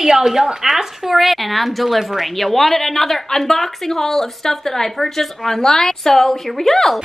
Okay, y'all, y'all asked for it and I'm delivering. You wanted another unboxing haul of stuff that I purchased online, so here we go.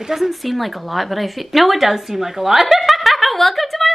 It doesn't seem like a lot, but I feel, no, it does seem like a lot. Welcome to my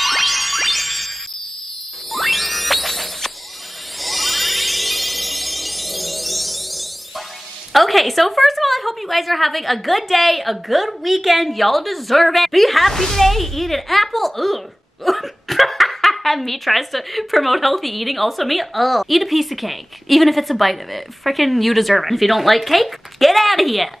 haul. Okay, so first of all, I hope you guys are having a good day, a good weekend. Y'all deserve it. Be happy today, eat an apple. Ugh. me tries to promote healthy eating, also me, oh, eat a piece of cake, even if it's a bite of it. Freaking you deserve it. If you don't like cake, get out of here.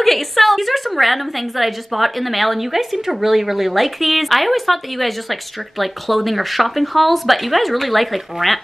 Okay, so these are some random things that I just bought in the mail and you guys seem to really, really like these. I always thought that you guys just like strict like clothing or shopping hauls, but you guys really like like rant.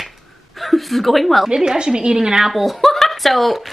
this is going well. Maybe I should be eating an apple. so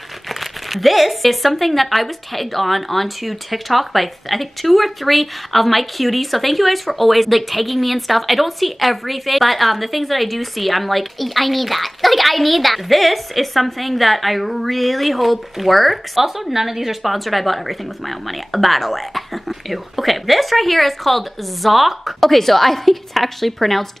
this is something that I was tagged on onto TikTok by I think two or three of my cuties. So thank you guys for always like tagging me and stuff. I don't see everything, but um, the things that I do see, I'm like, I need that. Like I need that. This is something that I really hope works. Also, none of these are sponsored. I bought everything with my own money, by the way. Ew. Okay, this right here is called Zok. Okay, so I think it's actually pronounced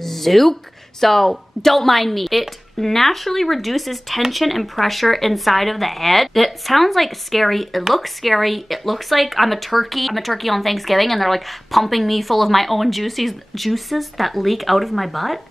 Zook. So don't mind me. It naturally reduces tension and pressure inside of the head. It sounds like scary. It looks scary. It looks like I'm a turkey. I'm a turkey on Thanksgiving and they're like pumping me full of my own juices, juices that leak out of my butt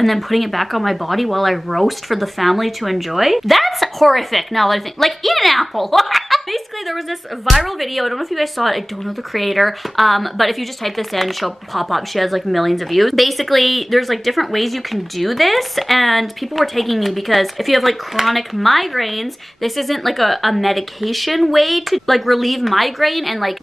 and then putting it back on my body while I roast for the family to enjoy. That's horrific now that I think, like eat an apple. Basically, there was this viral video. I don't know if you guys saw it. I don't know the creator. Um, but if you just type this in, she'll pop up. She has like millions of views. Basically, there's like different ways you can do this. And people were taking me because if you have like chronic migraines, this isn't like a, a medication way to like relieve migraine and like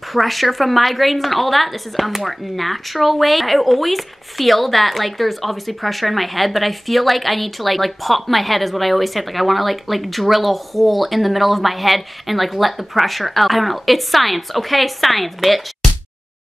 pressure from migraines and all that. This is a more natural way. I always feel that like there's obviously pressure in my head, but I feel like I need to like like pop my head is what I always say. Like I want to like like drill a hole in the middle of my head and like let the pressure out. I don't know. It's science, okay? Science, bitch.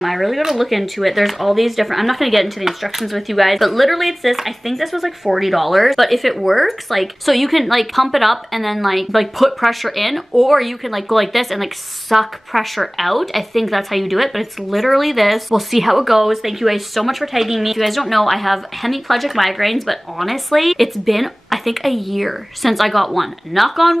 I really gotta look into it. There's all these different, I'm not gonna get into the instructions with you guys, but literally it's this, I think this was like $40, but if it works, like, so you can like pump it up and then like, like put pressure in, or you can like go like this and like suck pressure out. I think that's how you do it, but it's literally this. We'll see how it goes. Thank you guys so much for tagging me. If you guys don't know, I have hemiplegic migraines, but honestly, it's been I think a year since I got one. Knock on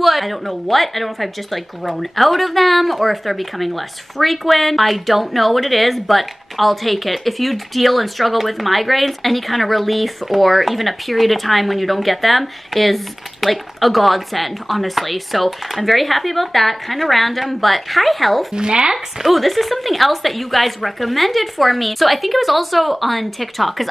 wood. I don't know what. I don't know if I've just like grown out of them or if they're becoming less frequent. I don't know what it is, but I'll take it. If you deal and struggle with migraines, any kind of relief or even a period of time when you don't get them is like a godsend, honestly. So I'm very happy about that. Kind of random, but high health. Next, oh, this is something else that you guys recommended for me. So I think it was also on TikTok because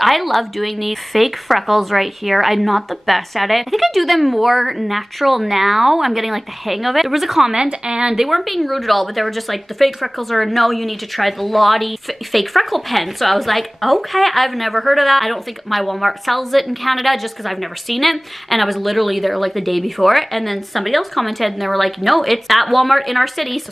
I love doing these fake freckles right here. I'm not the best at it it. I think I do them more natural now. I'm getting like the hang of it. There was a comment and they weren't being rude at all, but they were just like, the fake freckles are no, you need to try the Lottie fake freckle pen. So I was like, okay, I've never heard of that. I don't think my Walmart sells it in Canada just because I've never seen it. And I was literally there like the day before. And then somebody else commented and they were like, no, it's at Walmart in our city. So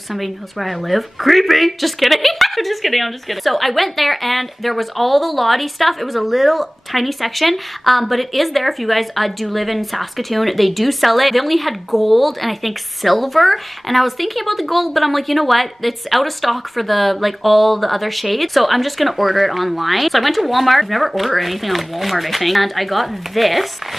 somebody knows where I live. Creepy. Just kidding. I'm just kidding. I'm just kidding. So I went there and there was all the Lottie stuff. It was a little tiny section, um, but it is there if you guys uh, do live in Saskatoon. They do sell it. They only had gold and I think silver. And I was thinking about the gold, but I'm like, you know what? It's out of stock for the, like all the other shades. So I'm just gonna order it online. So I went to Walmart. I've never ordered anything on Walmart, I think. And I got this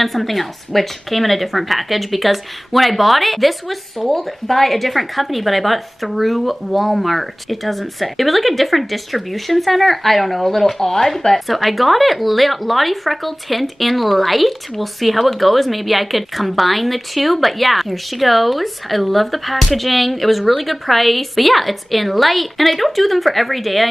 and something else, which came in a different package because when I bought it, this was sold by a different company, but I bought it through Walmart. It doesn't say. It was like a different distribution center. I don't know, a little odd, but so I got it Lottie Freckle Tint in light. We'll see how it goes. Maybe I could combine the two, but yeah, here she goes. I love the packaging. It was really good price, but yeah, it's in light and I don't do them for every day. I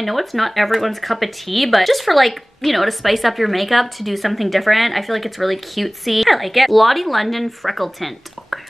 know it's not everyone's cup of tea, but just for like you know, to spice up your makeup, to do something different. I feel like it's really cutesy. I like it. Lottie London Freckle Tint. Okay.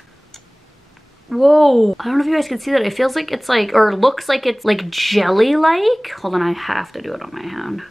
Whoa. I don't know if you guys can see that. It feels like it's like, or looks like it's like jelly-like. Hold on, I have to do it on my hand.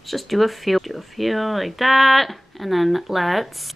Let's just do a few, do a few like that. And then let's,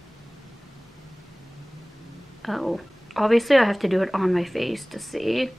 oh. Obviously I have to do it on my face to see.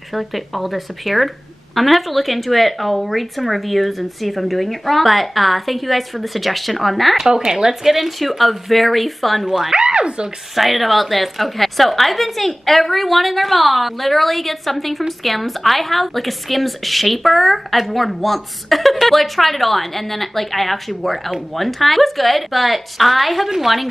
I feel like they all disappeared. I'm gonna have to look into it. I'll read some reviews and see if I'm doing it wrong. But uh, thank you guys for the suggestion on that. Okay, let's get into a very fun one. I'm so excited about this. Okay, so I've been seeing everyone and their mom literally get something from Skims. I have like a Skims shaper I've worn once. well, I tried it on and then like I actually wore it out one time. It was good, but I have been wanting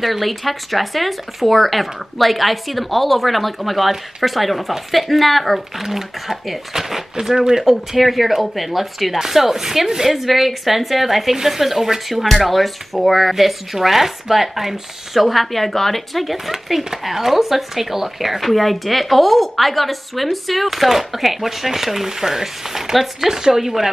their latex dresses forever. Like I see them all over and I'm like, oh my God. First of all, I don't know if I'll fit in that or I want to cut it. Is there a way to, oh, tear here to open. Let's do that. So Skims is very expensive. I think this was over $200 for this dress, but I'm so happy I got it. Did I get something else? Let's take a look here. We, I did. Oh, I got a swimsuit. So, okay, what should I show you first? Let's just show you what I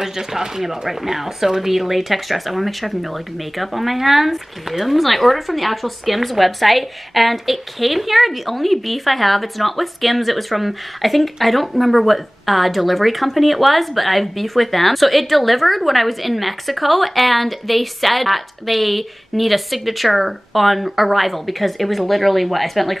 was just talking about right now. So the latex dress, I wanna make sure I have no like makeup on my hands. Skims, I ordered from the actual Skims website and it came here. The only beef I have, it's not with Skims, it was from, I think, I don't remember what uh, delivery company it was, but I have beef with them. So it delivered when I was in Mexico and they said that they need a signature on arrival because it was literally what I spent like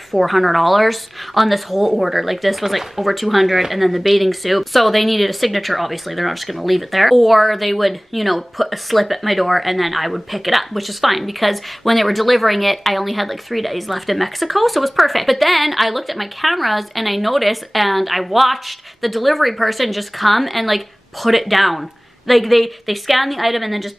$400 on this whole order. Like this was like over 200 and then the bathing suit. So they needed a signature, obviously. They're not just gonna leave it there. Or they would, you know, put a slip at my door and then I would pick it up, which is fine because when they were delivering it, I only had like three days left in Mexico. So it was perfect. But then I looked at my cameras and I noticed and I watched the delivery person just come and like put it down. Like they, they scanned the item and then just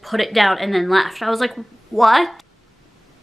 put it down and then left. I was like, what?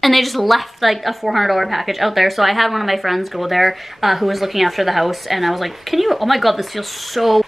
and they just left like a $400 package out there. So I had one of my friends go there uh, who was looking after the house and I was like, can you, oh my God, this feels so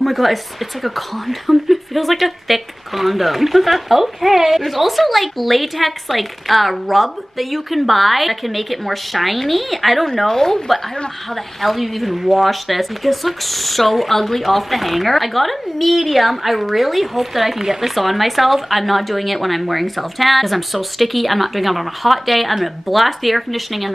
Oh my god, it's, it's like a condom. It feels like a thick condom. okay. There's also like latex like uh, rub that you can buy that can make it more shiny. I don't know, but I don't know how the hell you even wash this. Like this looks so ugly off the hanger. I got a medium. I really hope that I can get this on myself. I'm not doing it when I'm wearing self-tan because I'm so sticky. I'm not doing it on a hot day. I'm gonna blast the air conditioning and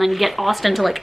then get Austin to like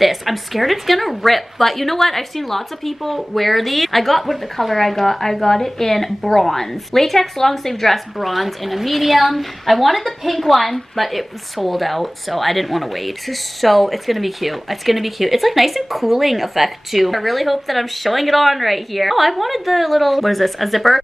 this. I'm scared it's gonna rip, but you know what? I've seen lots of people wear these. I got, what the color I got? I got it in bronze. Latex long sleeve dress bronze in a medium. I wanted the pink one, but it was sold out, so I didn't want to wait. This is so, it's gonna be cute. It's gonna be cute. It's like nice and cooling effect too. I really hope that I'm showing it on right here. Oh, I wanted the little, what is this, a zipper?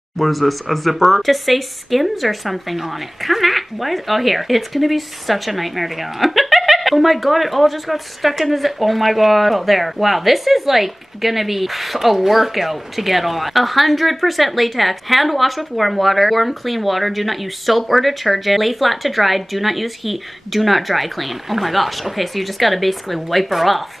What is this, a zipper? To say Skims or something on it. Come at, why is, oh here. It's gonna be such a nightmare to get on. oh my god, it all just got stuck in the zip. Oh my god. Oh, there. Wow, this is like gonna be a workout to get on. 100% latex. Hand wash with warm water. Warm, clean water. Do not use soap or detergent. Lay flat to dry. Do not use heat. Do not dry clean. Oh my gosh. Okay, so you just gotta basically wipe her off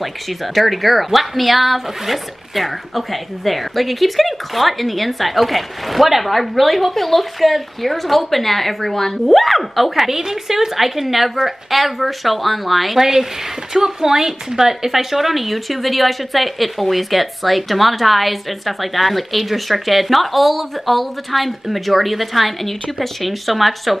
like she's a dirty girl. Wipe me off. Okay, this, there. Okay, there. Like it keeps getting caught in the inside. Okay, whatever. I really hope it looks good. Here's hoping now, everyone. Woo! Okay. Bathing suits, I can never, ever show online. Like, to a point, but if I show it on a YouTube video, I should say, it always gets, like, demonetized and stuff like that, and, like, age restricted. Not all of the, all of the time, but the majority of the time, and YouTube has changed so much, so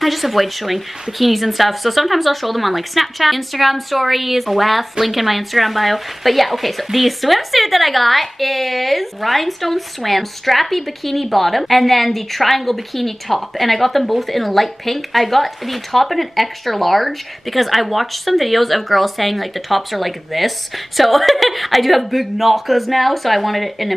I just avoid showing bikinis and stuff. So sometimes I'll show them on, like, Snapchat, Instagram stories, OF, link in my Instagram bio. But yeah, okay, so the swimsuit that I got is Rhinestone Swim, strappy bikini bottom, and then then the triangle bikini top. And I got them both in light pink. I got the top in an extra large because I watched some videos of girls saying like the tops are like this. So I do have big knockers now. So I wanted it in a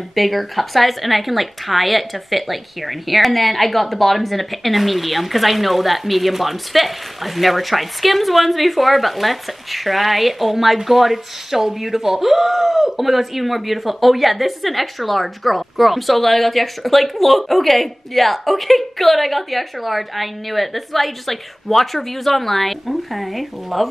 bigger cup size and I can like tie it to fit like here and here. And then I got the bottoms in a, in a medium because I know that medium bottoms fit. I've never tried Skims ones before, but let's try it. Oh my God, it's so beautiful. oh my God, it's even more beautiful. Oh yeah, this is an extra large, girl. Girl, I'm so glad I got the extra, like look, okay, yeah, okay, good. I got the extra large. I knew it. This is why you just like watch reviews online. Okay, love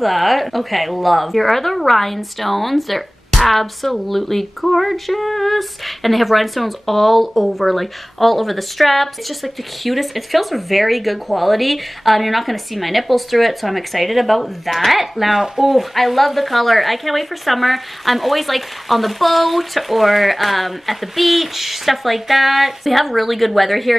that. Okay, love. Here are the rhinestones. They're absolutely gorgeous. And they have rhinestones all over, like all over the straps. It's just like the cutest. It feels very good quality. Um, you're not gonna see my nipples through it, so I'm excited about that. Now, oh, I love the color. I can't wait for summer. I'm always like on the boat or um, at the beach, stuff like that. We have really good weather here.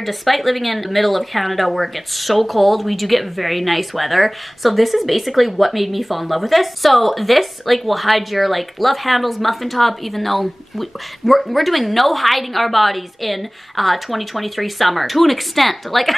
Despite living in the middle of Canada where it gets so cold, we do get very nice weather. So this is basically what made me fall in love with this. So this like will hide your like love handles muffin top, even though we, we're, we're doing no hiding our bodies in uh, 2023 summer to an extent. Like,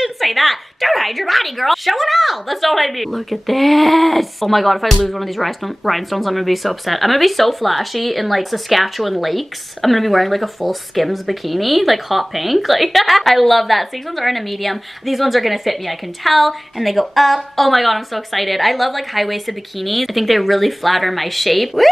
shouldn't say that. Don't hide your body, girl. Show it all. That's not what I mean. Look at this. Oh my god, if I lose one of these rhinestone rhinestones, I'm gonna be so upset. I'm gonna be so flashy in like Saskatchewan lakes. I'm gonna be wearing like a full Skims bikini, like hot pink. Like, I love that. These ones are in a medium. These ones are gonna fit me, I can tell. And they go up. Oh my god, I'm so excited. I love like high-waisted bikinis. I think they really flatter my shape. Woo!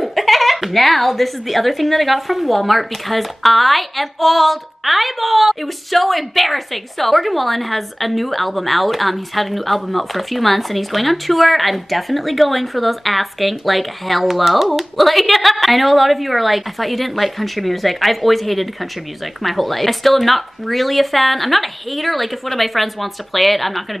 now, this is the other thing that I got from Walmart because I am old eyeball. It was so embarrassing. So Morgan Wallen has a new album out. Um, he's had a new album out for a few months and he's going on tour. I'm definitely going for those asking like, hello. Like, I know a lot of you are like, I thought you didn't like country music. I've always hated country music my whole life. I still am not really a fan. I'm not a hater. Like if one of my friends wants to play it, I'm not gonna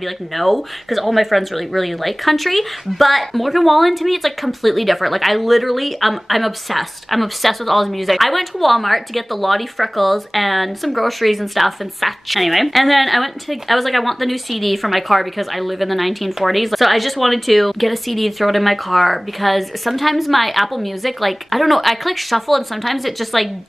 be like, no, because all my friends really, really like country. But Morgan Wallen to me, it's like completely different. Like I literally, um, I'm obsessed. I'm obsessed with all his music. I went to Walmart to get the Lottie Freckles and some groceries and stuff and such. Anyway, and then I went to, I was like, I want the new CD for my car because I live in the 1940s. So I just wanted to get a CD, throw it in my car because sometimes my Apple Music, like, I don't know, I click shuffle and sometimes it just like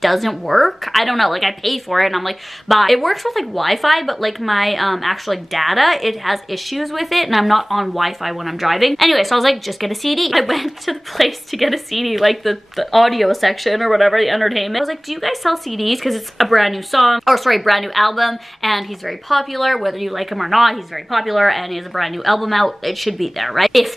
doesn't work. I don't know, like I pay for it and I'm like, bye. It works with like Wi-Fi, but like my um, actual like data, it has issues with it and I'm not on Wi-Fi when I'm driving. Anyway, so I was like, just get a CD. I went to the place to get a CD, like the, the audio section or whatever, the entertainment. I was like, do you guys sell CDs? Because it's a brand new song, or sorry, brand new album, and he's very popular, whether you like him or not, he's very popular, and he has a brand new album out, it should be there, right? If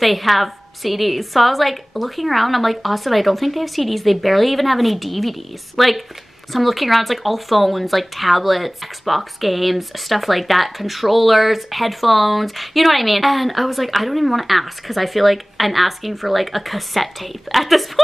they have CDs. So I was like looking around, I'm like, Austin, I don't think they have CDs. They barely even have any DVDs. Like, so I'm looking around, it's like all phones, like tablets, Xbox games, stuff like that, controllers, headphones, you know what I mean? And I was like, I don't even want to ask because I feel like I'm asking for like a cassette tape at this point.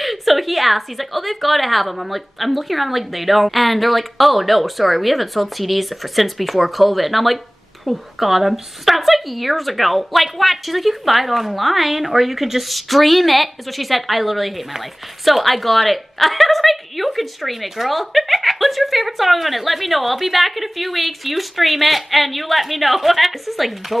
so he asked, he's like, oh, they've got to have them. I'm like, I'm looking around, I'm like, they don't. And they're like, oh, no, sorry, we haven't sold CDs for, since before COVID. And I'm like, Oh god, I'm that's like years ago. Like what? She's like, you can buy it online or you could just stream it, is what she said. I literally hate my life. So I got it. I was like, you can stream it, girl. What's your favorite song on it? Let me know. I'll be back in a few weeks. You stream it and you let me know. this is like the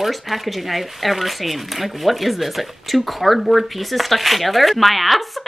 worst packaging I've ever seen. Like, what is this? Like two cardboard pieces stuck together? My ass.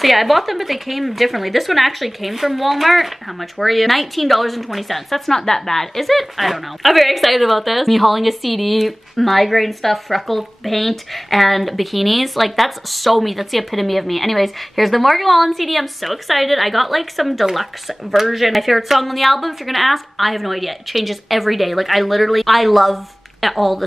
So yeah, I bought them, but they came differently. This one actually came from Walmart. How much were you? $19.20. That's not that bad, is it? I don't know. I'm very excited about this. Me hauling a CD, migraine stuff, freckle paint, and bikinis. Like, that's so me. That's the epitome of me. Anyways, here's the Morgan Wallen CD. I'm so excited. I got like some deluxe version. My favorite song on the album, if you're gonna ask, I have no idea. It changes every day. Like, I literally, I love all the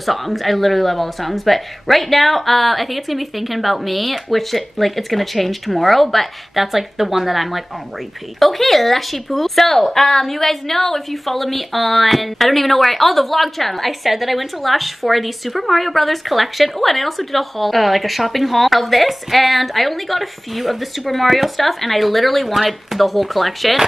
songs. I literally love all the songs. But right now, uh, I think it's gonna be Thinking About Me, which it, like it's gonna change tomorrow, but that's like the one that I'm like on repeat. Okay, Lushy Poo. So, um, you guys know if you follow me on, I don't even know where I, oh, the vlog channel. I said that I went to Lush for the Super Mario Brothers collection. Oh, and I also did a haul, uh, like a shopping haul of this, and I only got a few of the Super Mario stuff, and I literally wanted the whole collection.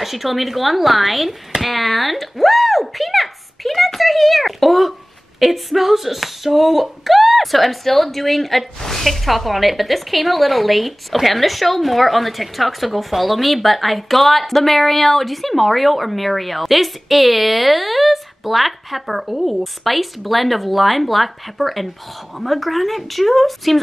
She told me to go online, and, woo, peanuts! Peanuts are here! Oh, it smells so good. So I'm still doing a TikTok on it, but this came a little late. Okay, I'm gonna show more on the TikTok, so go follow me. But I've got the Mario. Do you say Mario or Mario? This is black pepper. Oh, spiced blend of lime, black pepper, and pomegranate juice. Seems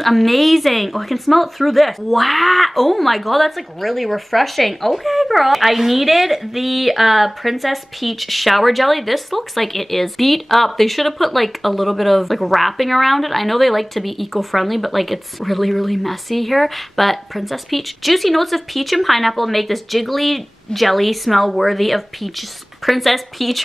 amazing. Oh, I can smell it through this. Wow. Oh my God, that's like really refreshing. Okay, girl. I needed the uh, Princess Peach shower jelly. This looks like it is beat up. They should have put like a little bit of like wrapping around it. I know they like to be eco-friendly, but like it's really, really messy here. But Princess Peach. Juicy notes of peach and pineapple make this jiggly jelly smell worthy of peach Princess Peach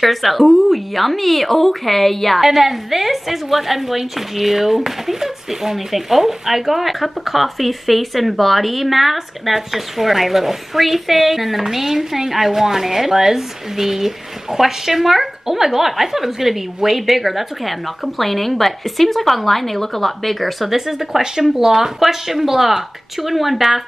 herself. Ooh, yummy. Okay, yeah. And then this is what I'm going to do. I think that's the only thing. Oh, I got a cup of coffee face and body mask. That's just for my little free thing. And the main thing I wanted was the question mark. Oh my god, I thought it was gonna be way bigger. That's okay, I'm not complaining, but it seems like online they look a lot bigger. So this is the question block. Question block, two-in-one bath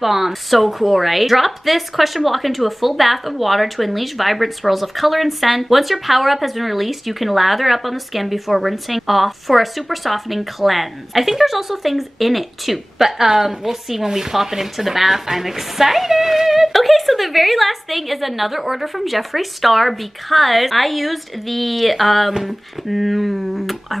bomb. So cool, right? Drop this question block into a full bath of water to unleash vibrant swirls of color and scent. Once your power up has been released, you can lather up on the skin before rinsing off for a super softening cleanse. I think there's also things in it too, but um, we'll see when we pop it into the bath. I'm excited. Okay, so the very last thing is another order from Jeffree Star because I used the um, mm, I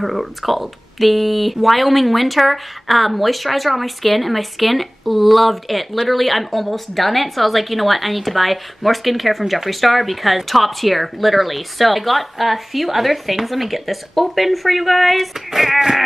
don't know what it's called the Wyoming Winter uh, moisturizer on my skin and my skin loved it. Literally, I'm almost done it. So I was like, you know what? I need to buy more skincare from Jeffree Star because top tier, literally. So I got a few other things. Let me get this open for you guys.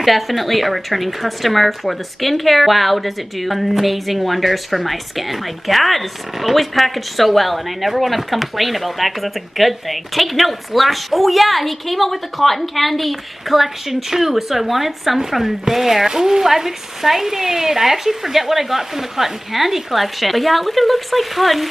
Definitely a returning customer for the skincare. Wow, does it do amazing wonders for my skin. My God, it's always packaged so well and I never want to complain about that because that's a good thing. Take notes, Lush. Oh yeah, he came out with the cotton candy collection too. So I wanted some from there. Ooh, I'm excited. I actually forget what I got from the cotton candy collection. But yeah, look, it looks like cotton.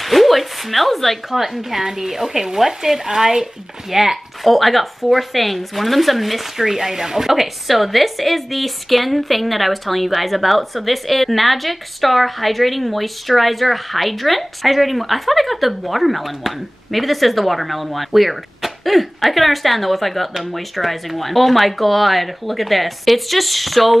Ooh, it smells like cotton candy. Okay, what did I get? Oh, I got four things. One of them's a mystery item. Okay, so this is the skin thing that I was telling you guys about. So this is Magic Star Hydrating Moisturizer Hydrant. Hydrating, I thought I got the watermelon one. Maybe this is the watermelon one. Weird. Mm, I can understand though if I got the moisturizing one. Oh my god, look at this. It's just so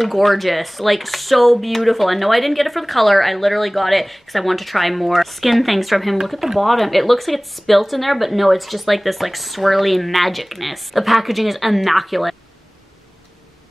gorgeous, like so beautiful. And no, I didn't get it for the color. I literally got it because I want to try more skin things from him. Look at the bottom. It looks like it's spilt in there, but no, it's just like this like swirly magicness. The packaging is immaculate.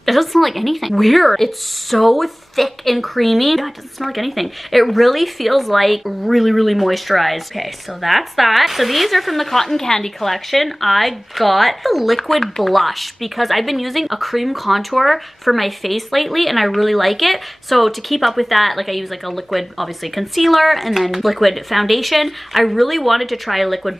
It doesn't smell like anything. Weird. It's so thick and creamy. Yeah, it doesn't smell like anything. It really feels like really, really moisturized. Okay, so that's that. So these are from the Cotton Candy collection. I got the liquid blush because I've been using a cream contour for my face lately and I really like it. So to keep up with that, like I use like a liquid, obviously concealer and then liquid foundation. I really wanted to try a liquid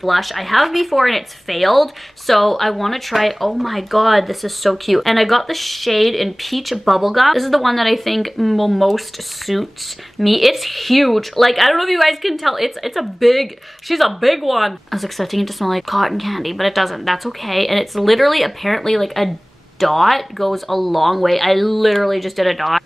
blush. I have before and it's failed. So I want to try, oh my God, this is so cute. And I got the shade shade in Peach Bubblegum. This is the one that I think will most suit me. It's huge. Like, I don't know if you guys can tell. It's it's a big, she's a big one. I was expecting it to smell like cotton candy, but it doesn't. That's okay. And it's literally apparently like a dot goes a long way. I literally just did a dot.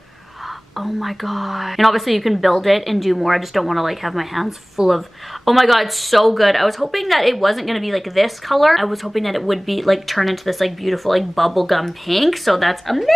Oh my god. And obviously you can build it and do more. I just don't want to like have my hands full of, oh my god, so good. I was hoping that it wasn't going to be like this color. I was hoping that it would be like turn into this like beautiful like bubblegum pink. So that's amazing.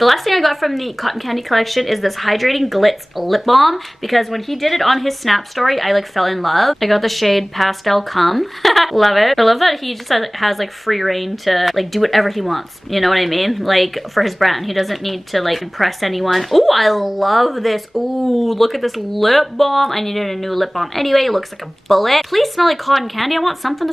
The last thing I got from the Cotton Candy collection is this Hydrating Glitz Lip Balm because when he did it on his Snap story, I like fell in love. I got the shade Pastel Cum. love it. I love that he just has, has like free reign to like do whatever he wants. You know what I mean? Like for his brand. He doesn't need to like impress anyone. Oh, I love this. Oh, look at this lip balm. I needed a new lip balm anyway. It looks like a bullet. Please smell like cotton candy. I want something to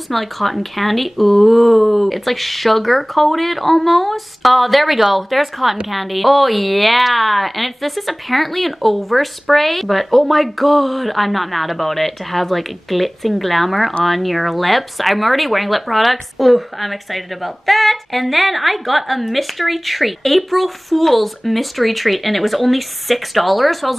smell like cotton candy. Ooh, it's like sugar coated almost. Oh, there we go. There's cotton candy candy. Oh yeah, and it's, this is apparently an overspray, but oh my god, I'm not mad about it. To have like glitz and glamour on your lips. I'm already wearing lip products. Ooh, I'm excited about that. And then I got a mystery treat. April Fool's mystery treat, and it was only $6, so I was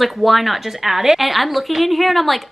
like, why not just add it? And I'm looking in here and I'm like,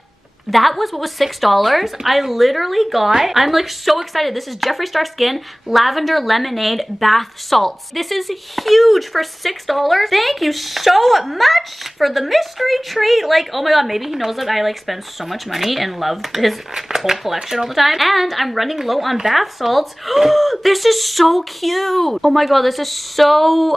that was what was $6. I literally got, I'm like so excited. This is Jeffree Star Skin Lavender Lemonade Bath Salts. This is huge for $6. Thank you so much for the mystery treat. Like, oh my God, maybe he knows that I like spend so much money and love his whole collection all the time. And I'm running low on bath salts. this is so cute. Oh my God, this is so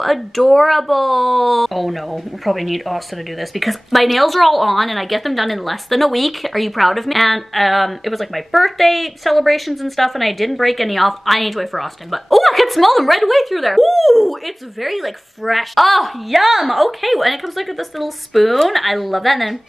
adorable. Oh no, we probably need Austin to do this because my nails are all on and I get them done in less than a week. Are you proud of me? And um, it was like my birthday celebrations and stuff and I didn't break any off. I need to wait for Austin, but oh, I can smell them right away through there. Ooh, it's very like fresh. Oh, yum. Okay, when it comes like with this little spoon. I love that. And then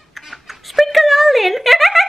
sprinkle all in.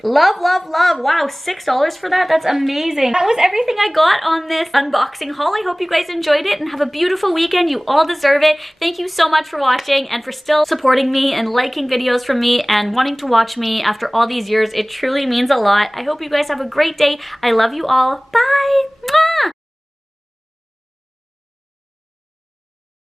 love, love, love. Wow, $6 for that? That's amazing. That was everything I got on this unboxing haul. I hope you guys enjoyed it and have a beautiful weekend. You all deserve it. Thank you so much for watching and for still supporting me and liking videos from me and wanting to watch me after all these years. It truly means a lot. I hope you guys have a great day. I love you all. Bye.